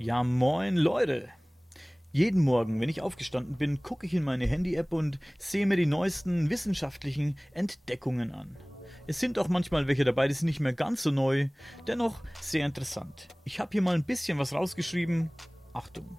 Ja, moin Leute. Jeden Morgen, wenn ich aufgestanden bin, gucke ich in meine Handy-App und sehe mir die neuesten wissenschaftlichen Entdeckungen an. Es sind auch manchmal welche dabei, die sind nicht mehr ganz so neu, dennoch sehr interessant. Ich habe hier mal ein bisschen was rausgeschrieben. Achtung.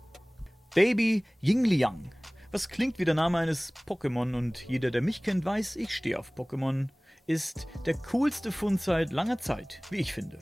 Baby Yingliang. Was klingt wie der Name eines Pokémon und jeder, der mich kennt, weiß, ich stehe auf Pokémon, ist der coolste Fund seit langer Zeit, wie ich finde.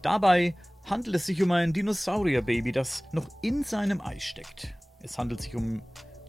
Dabei handelt es sich um ein Dinosaurierbaby, das noch in seinem Ei steckt. Es handelt sich um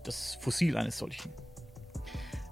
das Fossil eines solchen.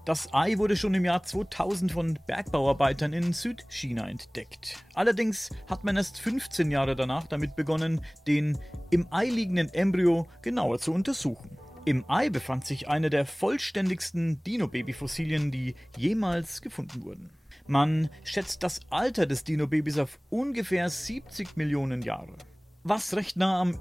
Das Ei wurde schon im Jahr 2000 von Bergbauarbeitern in Südchina entdeckt. Allerdings hat man erst 15 Jahre danach damit begonnen, den im Ei liegenden Embryo genauer zu untersuchen. Im Ei befand sich eine der vollständigsten Dino-Baby-Fossilien, die jemals gefunden wurden. Man schätzt das Alter des Dino-Babys auf ungefähr 70 Millionen Jahre. Was recht nah am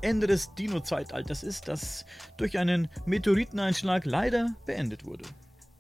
Ende des Dino-Zeitalters ist, das durch einen Meteoriteneinschlag leider beendet wurde.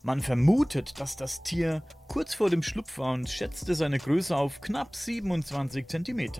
Man vermutet, dass das Tier kurz vor dem Schlupf war und schätzte seine Größe auf knapp 27 cm.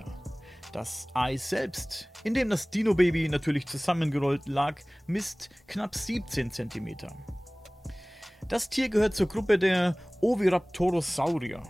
Das Ei selbst, in dem das Dino-Baby natürlich zusammengerollt lag, misst knapp 17 cm. Das Tier gehört zur Gruppe der Oviraptorosaurier.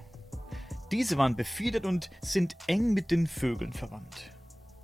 Diese waren befiedert und sind eng mit den Vögeln verwandt.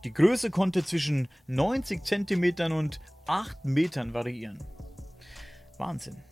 Die Größe konnte zwischen 90 cm und 8 Metern variieren. Wahnsinn.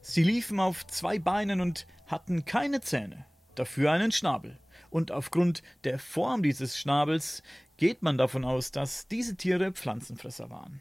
Sie liefen auf zwei Beinen und hatten keine Zähne, dafür einen Schnabel. Und aufgrund der Form dieses Schnabels geht man davon aus, dass diese Tiere Pflanzenfresser waren.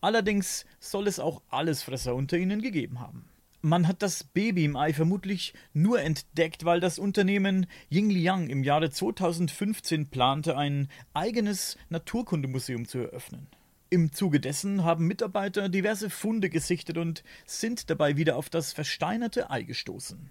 Allerdings soll es auch Allesfresser unter ihnen gegeben haben. Man hat das Baby im Ei vermutlich nur entdeckt, weil das Unternehmen Yingliang im Jahre 2015 plante, ein eigenes Naturkundemuseum zu eröffnen. Im Zuge dessen haben Mitarbeiter diverse Funde gesichtet und sind dabei wieder auf das versteinerte Ei gestoßen.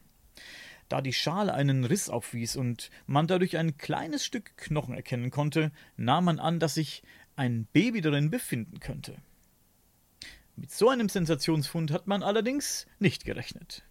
Da die Schale einen Riss aufwies und man dadurch ein kleines Stück Knochen erkennen konnte, nahm man an, dass sich ein Baby darin befinden könnte. Mit so einem Sensationsfund hat man allerdings nicht gerechnet.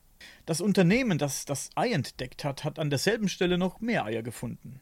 Das Unternehmen, das das Ei entdeckt hat, hat an derselben Stelle noch mehr Eier gefunden.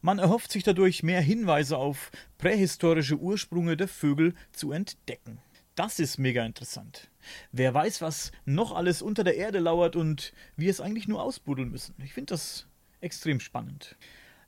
Man erhofft sich dadurch mehr Hinweise auf prähistorische Ursprünge der Vögel zu entdecken. Das ist mega interessant. Wer weiß, was noch alles unter der Erde lauert und wie es eigentlich nur ausbuddeln müssen. Ich finde das extrem spannend.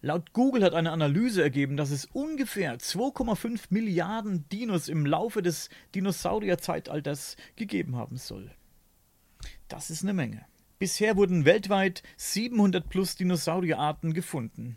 Laut Google hat eine Analyse ergeben, dass es ungefähr 2,5 Milliarden Dinos im Laufe des Dinosaurierzeitalters gegeben haben soll. Das ist eine Menge. Bisher wurden weltweit 700 plus Dinosaurierarten gefunden.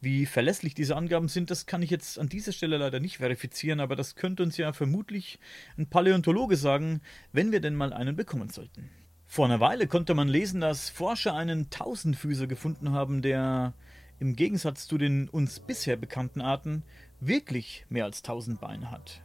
Wie verlässlich diese Angaben sind, das kann ich jetzt an dieser Stelle leider nicht verifizieren, aber das könnte uns ja vermutlich ein Paläontologe sagen, wenn wir denn mal einen bekommen sollten. Vor einer Weile konnte man lesen, dass Forscher einen Tausendfüßer gefunden haben, der im Gegensatz zu den uns bisher bekannten Arten wirklich mehr als 1000 Beine hat.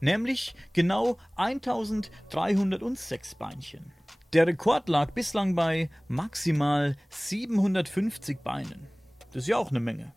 Nämlich genau 1306 Beinchen. Der Rekord lag bislang bei maximal 750 Beinen. Das ist ja auch eine Menge.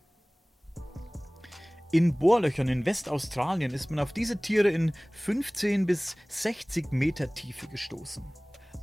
In Bohrlöchern in Westaustralien ist man auf diese Tiere in 15 bis 60 Meter Tiefe gestoßen.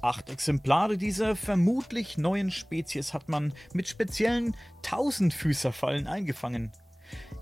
Acht Exemplare dieser vermutlich neuen Spezies hat man mit speziellen Tausendfüßerfallen eingefangen.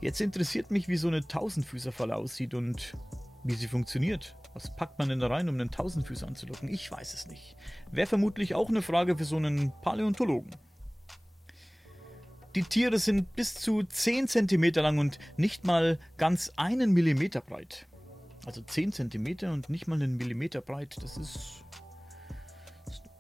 Jetzt interessiert mich, wie so eine Tausendfüßerfalle aussieht und wie sie funktioniert. Was packt man denn da rein, um einen Tausendfüßer anzulocken? Ich weiß es nicht. Wäre vermutlich auch eine Frage für so einen Paläontologen. Die Tiere sind bis zu 10 cm lang und nicht mal ganz einen Millimeter breit. Also 10 cm und nicht mal einen Millimeter breit, das ist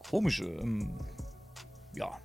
komische. Ähm, ja,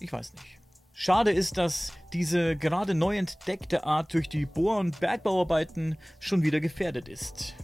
ich weiß nicht. Schade ist, dass diese gerade neu entdeckte Art durch die Bohr- und Bergbauarbeiten schon wieder gefährdet ist.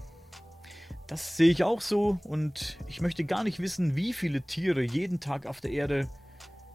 Das sehe ich auch so und ich möchte gar nicht wissen, wie viele Tiere jeden Tag auf der Erde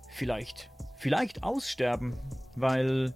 vielleicht, vielleicht aussterben, weil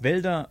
Wälder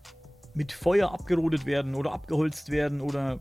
mit Feuer abgerodet werden oder abgeholzt werden oder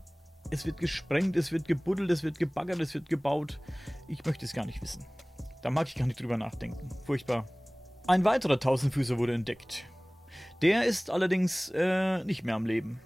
es wird gesprengt, es wird gebuddelt, es wird gebaggert, es wird gebaut. Ich möchte es gar nicht wissen. Da mag ich gar nicht drüber nachdenken. Furchtbar. Ein weiterer Tausendfüßer wurde entdeckt. Der ist allerdings äh, nicht mehr am Leben.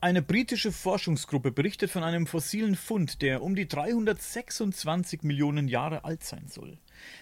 Eine britische Forschungsgruppe berichtet von einem fossilen Fund, der um die 326 Millionen Jahre alt sein soll.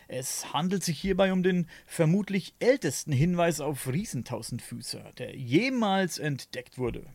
Es handelt sich hierbei um den vermutlich ältesten Hinweis auf Riesentausendfüßer, der jemals entdeckt wurde.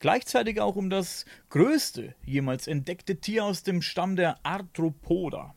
Gleichzeitig auch um das größte jemals entdeckte Tier aus dem Stamm der Arthropoda.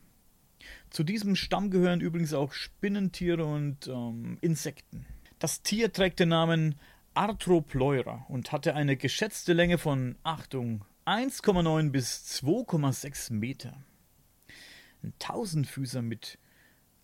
Zu diesem Stamm gehören übrigens auch Spinnentiere und ähm, Insekten. Das Tier trägt den Namen Arthropleura und hatte eine geschätzte Länge von, Achtung, 1,9 bis 2,6 Meter. Ein Tausendfüßer mit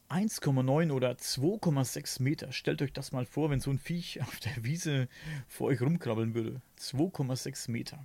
1,9 oder 2,6 Meter. Stellt euch das mal vor, wenn so ein Viech auf der Wiese vor euch rumkrabbeln würde. 2,6 Meter.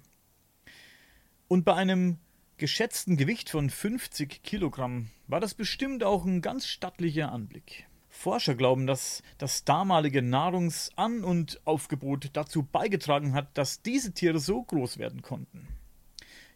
Und bei einem geschätzten Gewicht von 50 Kilogramm war das bestimmt auch ein ganz stattlicher Anblick. Forscher glauben, dass das damalige Nahrungsan- und Aufgebot dazu beigetragen hat, dass diese Tiere so groß werden konnten.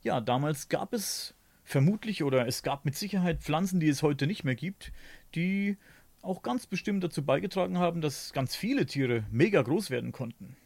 Ja, damals gab es vermutlich oder es gab mit Sicherheit Pflanzen, die es heute nicht mehr gibt, die auch ganz bestimmt dazu beigetragen haben, dass ganz viele Tiere mega groß werden konnten.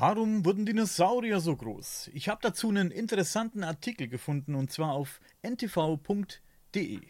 Warum wurden Dinosaurier so groß? Ich habe dazu einen interessanten Artikel gefunden und zwar auf ntv.de.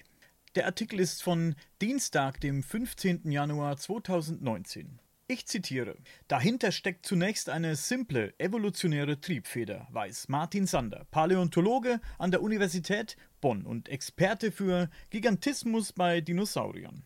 Der Artikel ist von Dienstag, dem 15. Januar 2019. Ich zitiere: Dahinter steckt zunächst eine simple evolutionäre Triebfeder, weiß Martin Sander, Paläontologe an der Universität Bonn und Experte für Gigantismus bei Dinosauriern.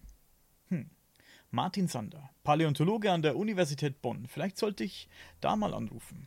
Martin Sander, Paläontologe an der Universität Bonn. Vielleicht sollte ich da mal anrufen.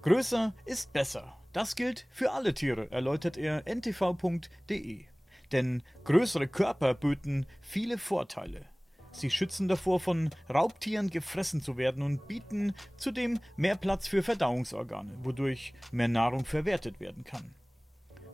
Größer ist besser. Das gilt für alle Tiere, erläutert er ntv.de. Denn größere Körper böten viele Vorteile. Sie schützen davor, von Raubtieren gefressen zu werden und bieten zudem mehr Platz für Verdauungsorgane, wodurch mehr Nahrung verwertet werden kann.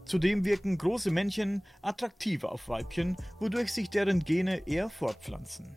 Zudem wirken große Männchen attraktiver auf Weibchen, wodurch sich deren Gene eher fortpflanzen.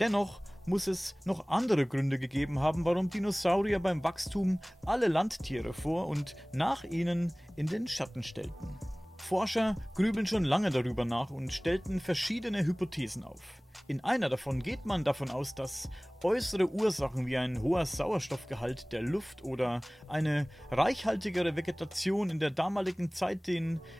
Dennoch muss es noch andere Gründe gegeben haben, warum Dinosaurier beim Wachstum alle Landtiere vor und nach ihnen in den Schatten stellten. Forscher grübeln schon lange darüber nach und stellten verschiedene Hypothesen auf. In einer davon geht man davon aus, dass äußere Ursachen wie ein hoher Sauerstoffgehalt der Luft oder eine reichhaltigere Vegetation in der damaligen Zeit den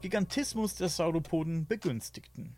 Gigantismus der Sauropoden begünstigten.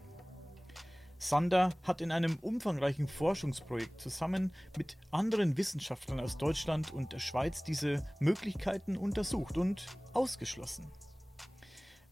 Sander hat in einem umfangreichen Forschungsprojekt zusammen mit anderen Wissenschaftlern aus Deutschland und der Schweiz diese Möglichkeiten untersucht und ausgeschlossen.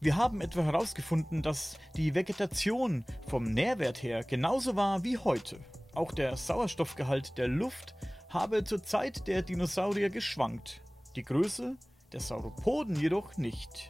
Wir haben etwa herausgefunden, dass die Vegetation vom Nährwert her genauso war wie heute. Auch der Sauerstoffgehalt der Luft habe zur Zeit der Dinosaurier geschwankt, die Größe der Sauropoden jedoch nicht.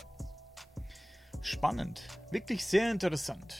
Spannend, wirklich sehr interessant.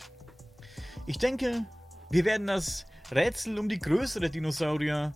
Ich denke, wir werden das Rätsel um die Größe der Dinosaurier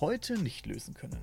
heute nicht lösen können.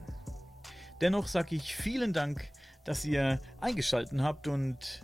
Dennoch sage ich vielen Dank, dass ihr eingeschaltet habt und